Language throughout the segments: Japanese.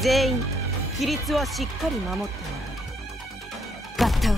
全員規律はしっかり守ってもらう合体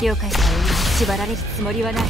了解。した上に縛られるつもりはない。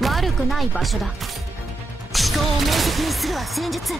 悪くない場所だ。思考を明晰にするは戦術。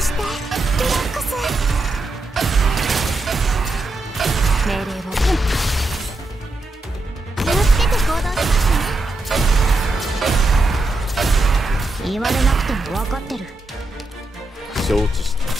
スしてリラックス。命令を。気をつけて行動しますね。言われなくても分かってる。承知した。あ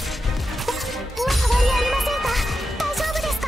りませんか大丈夫ですか？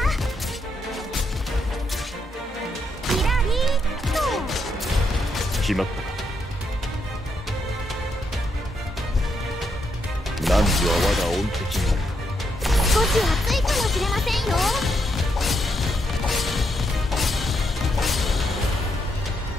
キラリーと決まったが恩敵になる少し暑いかもしれませんよ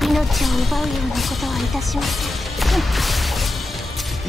命を奪うようなことはいたしませ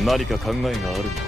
ん。何か考えがあるの。か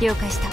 了解した。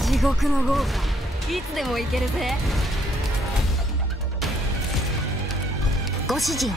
地獄の豪華。いつでも行けるぜ。ご指示を。思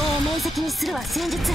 考を明晰にするは戦術。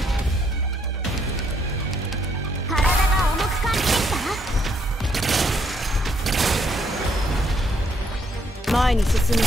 体が重く感じてきた？前に進む。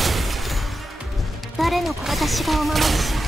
誰の子私がお守りし？ま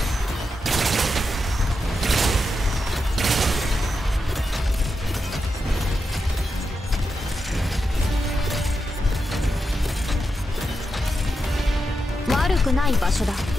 くない場所だ。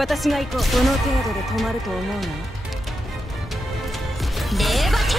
私が行こう。この程度で止まると思うなレーバテ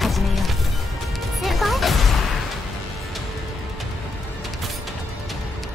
始めよう。ィ先輩。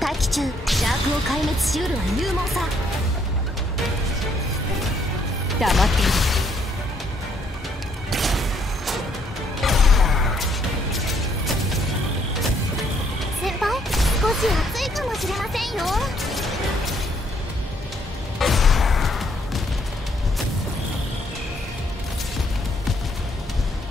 大気中邪悪を壊滅しうるは勇猛さ黙って。いる先輩少し暑いかもしれませんよ。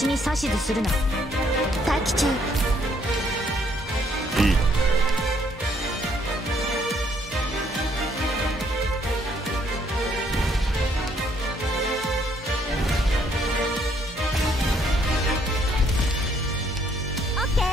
私に指図するな。大気中。いい。オッケー。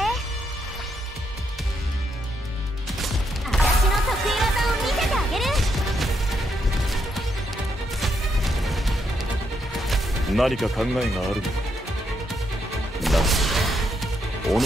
私の得意技を見せてあげる。何か考えがあるのか？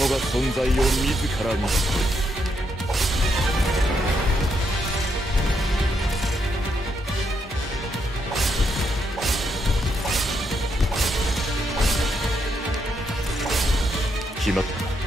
が存在を自らにする。決まった。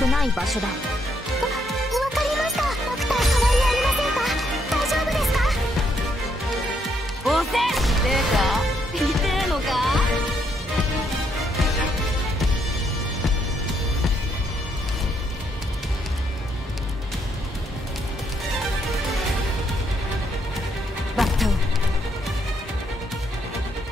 くない場所だ。わわかりました。ドクター変わりありませんか？大丈夫ですか？おせんてか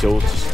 承知した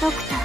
ドクター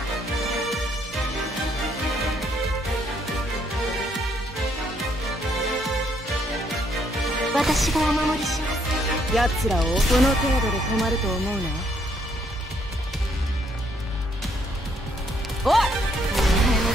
私がお守りします。奴らをこの程度で止まると思うな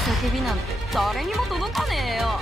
叫びなんて誰にも届かねえよ。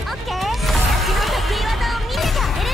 オッケー。私の得意技を見せてあげる。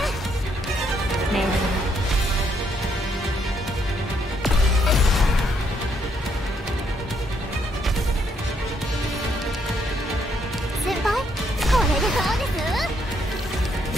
先輩これでどうです？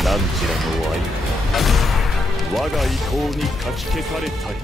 何ちらの愛が我が意向にかき消されたり。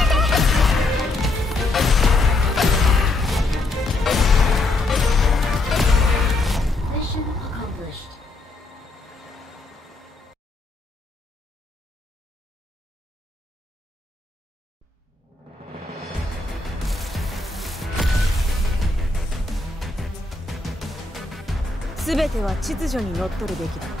全ては秩序にのっとるべきだ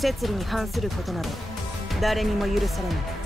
摂理に反することなど誰にも許されない。